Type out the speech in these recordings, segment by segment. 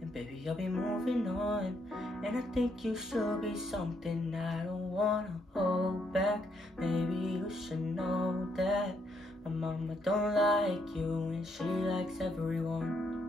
and baby, I'll be moving on. And I think you should be something I don't wanna hold back. Maybe you should know that my mama don't like you and she likes everyone.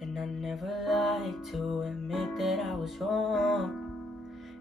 And I never like to admit that I was wrong.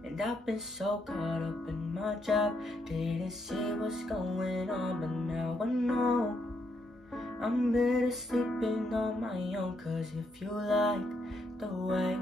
And I've been so caught up in my job, didn't see what's going on, but now I know. I'm better sleeping on my own Cause if you like the way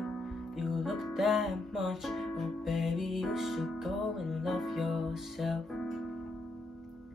you look that much well, baby you should go and love yourself.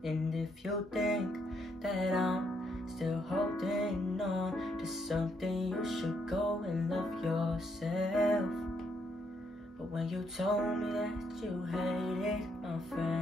And if you think that I'm still holding on to something You should go and love yourself. But when you told me that you hated my friends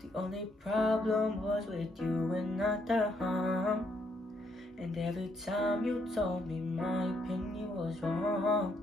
the only problem was with you and not the harm. And every time you told me my opinion was wrong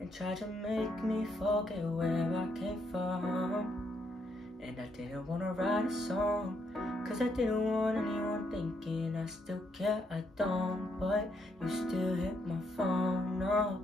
And tried to make me forget where I came from. And I didn't wanna write a song Cause I didn't want anyone thinking I still care, I don't. But you still hit my phone up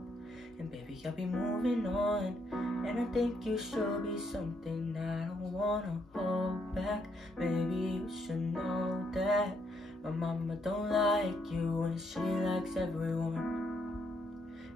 and baby, I'll be moving on. And I think you should be something I don't wanna hold back. Maybe you should know that My mama don't like you and she likes everyone.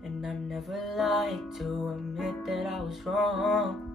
And I never like to admit that I was wrong.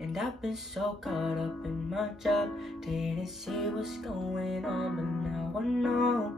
And I've been so caught up in my job Didn't see what's going on But now I know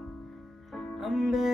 I'm better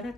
For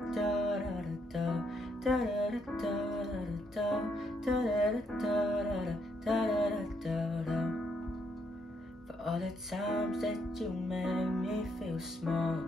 all the times that you made me feel small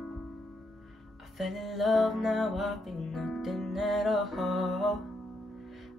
I fell in love, now I feel nothing at all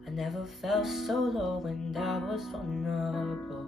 I never felt so low and I was vulnerable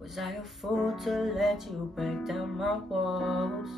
Was I a fool to let you break down my walls?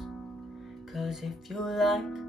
Cause if you like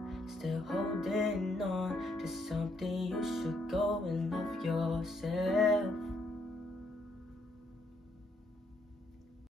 still holding on to something You should go and love yourself